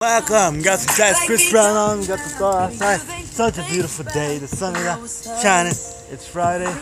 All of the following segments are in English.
Welcome, got some guys Chris Brown on, we got the star outside. Such a beautiful day, the sun is out shining. It's Friday,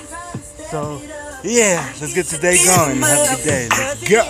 so yeah, let's get today going. Have a good day. Let's go.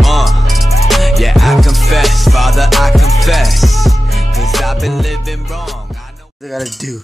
Uh, yeah, I confess, Father, I confess. Cause I've been living wrong. I know. I gotta do.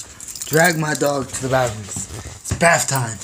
Drag my dog to the bathrooms. It's bath time.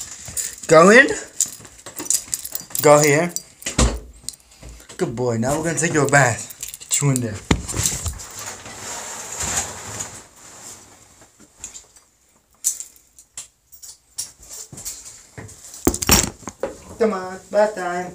Go in. Go here. Good boy. Now we're gonna take you a bath. Get you in there. Come on, bath time.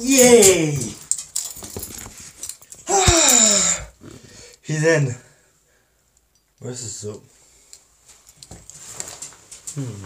Yay! He's in. Where's the soap? Hmm.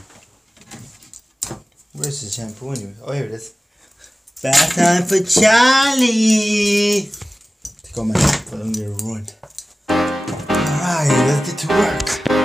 Where's the shampoo anyway? Oh, here it is. Bath time for Charlie! My so I don't get ruined. Alright, let's get to work.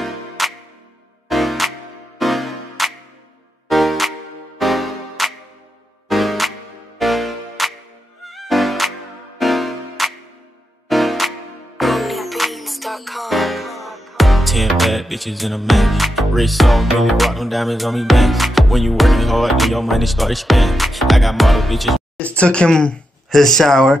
Ten bad bitches in a match. Rich so really rock them diamonds on me dance. When you working hard, then your money started spending. I got model bitches. Just took him his shower.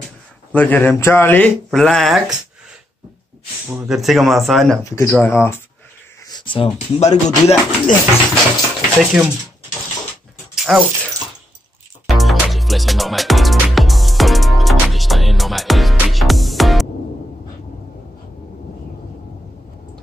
Look at him. Charlie, relax. We're gonna take him outside now we could dry off. So I'm about to go do that. Take him out.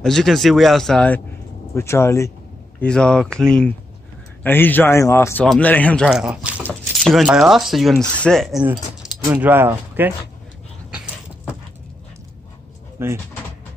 As you can see, we outside with Charlie. He's all clean. And he's drying off, so I'm letting him dry off. You're gonna dry off, so you're gonna sit and you're gonna dry off, okay?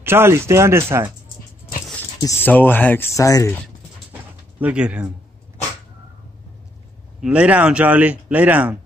Charlie, stay on this side. He's so excited. Look at him. Lay down, Charlie. Lay down.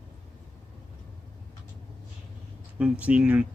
I'm seeing him.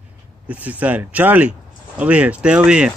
It's excited. Charlie, over here. Stay over here.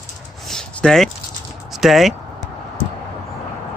Stay. Stay.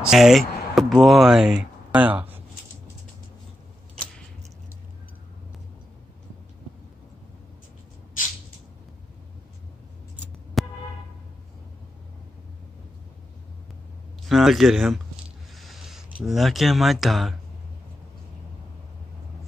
Stay. Good boy. Dry off. Look at him. Look at my dog.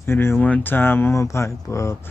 Hit it one time, I'm a pipe up.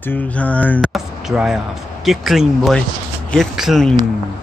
Two times. Dry off. Get clean, boy. Get clean.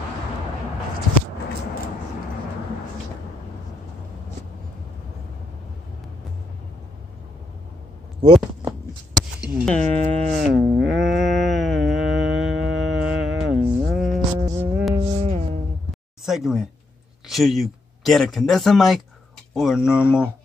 Whoop. Segment. Should you get a condenser mic or a normal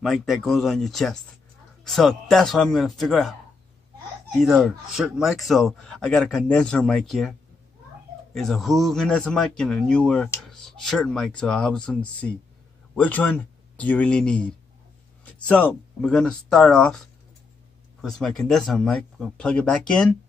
mic that goes on your chest? So that's what I'm gonna figure out. These are shirt mics, so I got a condenser mic here. It's a Hulu condenser mic and a newer shirt mic, so I was gonna see which one do you really need. So we're gonna start off with my condenser mic. We're gonna plug it back in.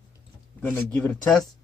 We're gonna give it a test.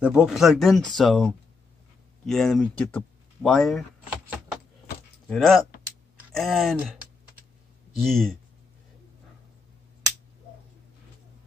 They're both plugged in, so yeah, let me get the wire. Get it up. And yeah.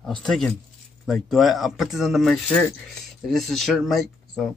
I was thinking, like, do I? I'll put this under my shirt. It is a shirt mic, so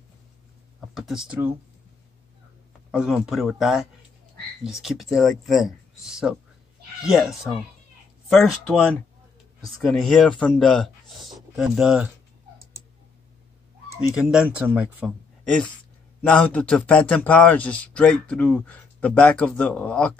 I'll put this through. I was gonna put it with that. Just keep it there like there. So, yeah. So, first one is gonna hear from the the the, the condenser microphone. It's now to, to phantom power, just straight through the back of the aux,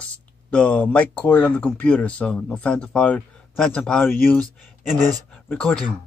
the mic cord on the computer. So no phantom power, phantom power used in this recording.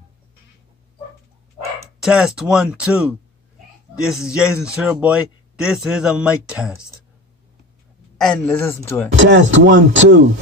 Test one, two. This is Jason Sir Boy. This is a mic test. And let's listen to it. Test one, two.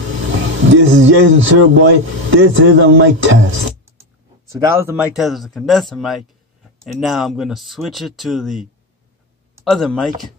This is Jason Boy. This is a mic test. So that was the mic test of the condenser mic. And now I'm gonna switch it to the other mic.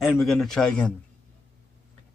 And we're gonna try again.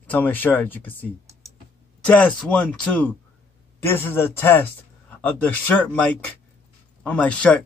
It's on my shirt as you can see. Test one, two. This is a test of the shirt mic on my shirt.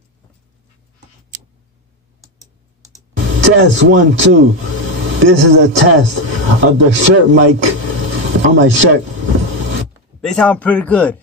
Test one, two. This is a test of the shirt mic on my shirt. They sound pretty good.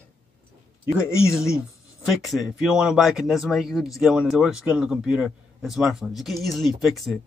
You can easily fix it. If you don't want to buy a condenser mic, you can just get one that works good on the computer and smartphones. You can easily fix it.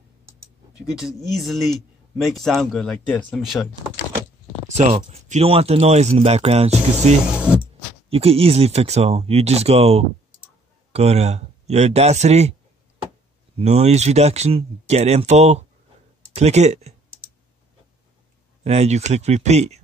You could just easily make it sound good like this. Let me show you. So, if you don't want the noise in the background, you can see, you could easily fix it. You just go, go to your Audacity, noise reduction, get info, click it, and then you click repeat.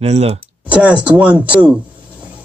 And then look. Test one, two.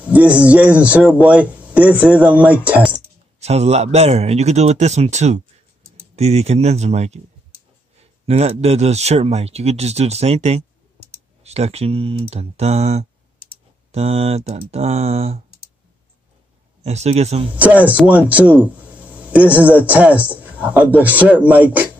This is Jason Sirboy. This is a mic test. Sounds a lot better. And you can do it with this one too. The, the condenser mic. No, not the, the shirt mic. You could just do the same thing. Reduction, dun dun, dun dun dun. And still get some. Test one, two. This is a test of the shirt mic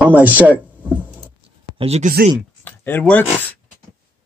on my shirt. As you can see, it works.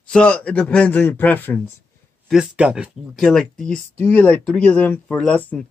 So it depends on your preference. This guy, you get like these, you get like three of them for less than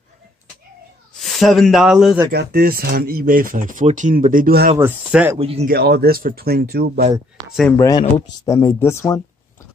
seven dollars. I got this on eBay for like fourteen, but they do have a set where you can get all this for twenty two by same brand. Oops, that made this one.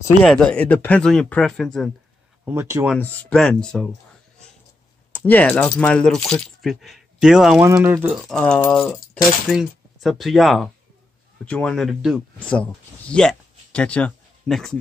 So yeah, it depends on your preference and how much you want to spend. So yeah, that was my little quick deal. I wanted to uh testing. It's up to y'all what you wanted to do. So yeah, catch ya next.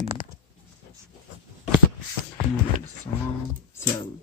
So.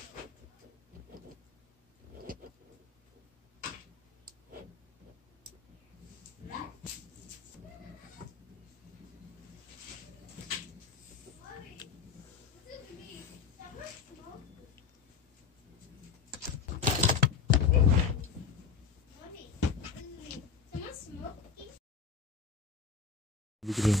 Look at him.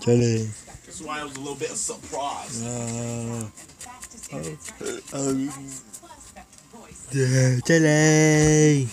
Charlie. That's why I was a little bit surprised. surprise. Uh, oh, oh, yeah, Charlie.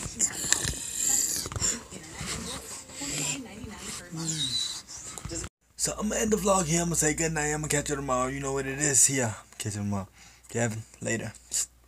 So I'm gonna end the vlog here. I'm gonna say good night. I'm gonna catch you tomorrow. You know what it is here. Catch you tomorrow. Kevin, later.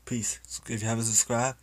Peace. If you haven't subscribed,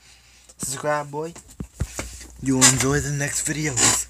subscribe, boy. You will enjoy the next videos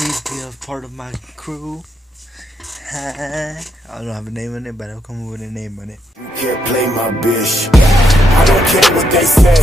please be a part of my crew. I don't have a name on it, but I'll come with a name on it. You can't play my bitch. I don't care what they say.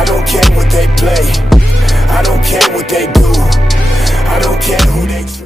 I don't care what they play. I don't care what they do. I don't care who they choose.